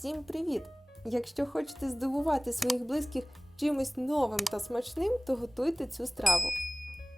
Всім привіт! Якщо хочете здивувати своїх близьких чимось новим та смачним, то готуйте цю страву.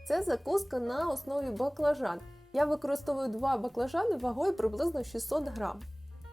Це закуска на основі баклажан. Я використовую два баклажани вагою приблизно 600 грам.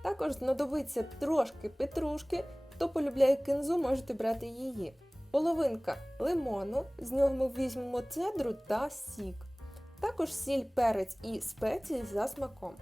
Також знадобиться трошки петрушки. Хто полюбляє кінзу, можете брати її. Половинка лимону, з нього ми візьмемо цедру та сік. Також сіль, перець і спеції за смаком.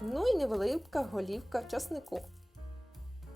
Ну і невелика голівка часнику.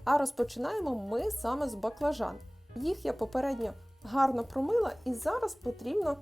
А розпочинаємо ми саме з баклажан. Їх я попередньо гарно промила і зараз потрібно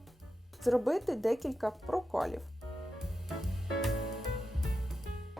зробити декілька проколів.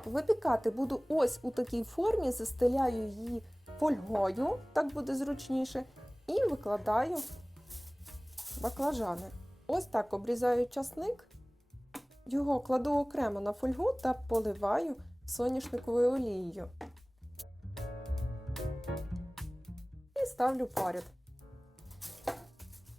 Випікати буду ось у такій формі, застеляю її фольгою, так буде зручніше, і викладаю баклажани. Ось так обрізаю часник, його кладу окремо на фольгу та поливаю соняшниковою олією. І ставлю поряд.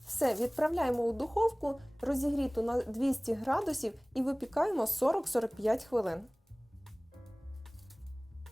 Все, відправляємо у духовку, розігріту на 200 градусів і випікаємо 40-45 хвилин.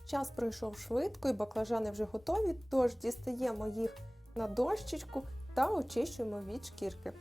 Час пройшов швидко і баклажани вже готові, тож дістаємо їх на дощечку та очищуємо від шкірки.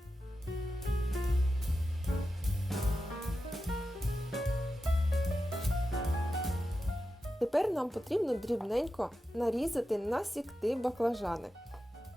Тепер нам потрібно дрібненько нарізати, насікти баклажани.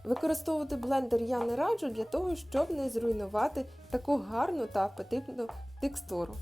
Використовувати блендер я не раджу для того, щоб не зруйнувати таку гарну та апетитну текстуру.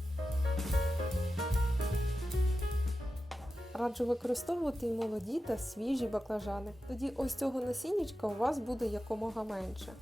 Раджу використовувати молоді та свіжі баклажани. Тоді ось цього насіннячка у вас буде якомога менше.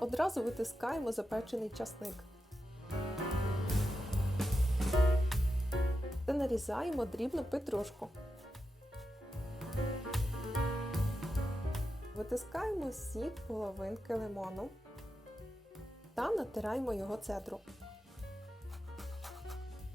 Одразу витискаємо запечений часник. Нарізаємо дрібну петрушку. Витискаємо сік половинки лимону та натираємо його цедру.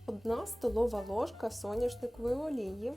Одна столова ложка соняшникової олії,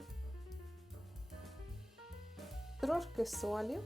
трошки солі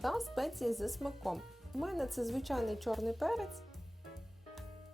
та спеції зі смаком. У мене це звичайний чорний перець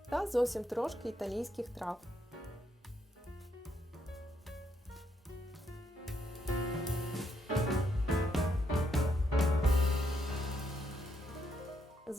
та зовсім трошки італійських трав.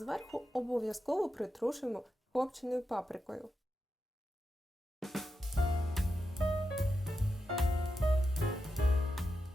Зверху обов'язково притрушуємо копченою паприкою.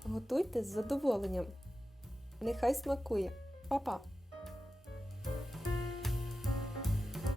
Готуйте з задоволенням. Нехай смакує. Па-па!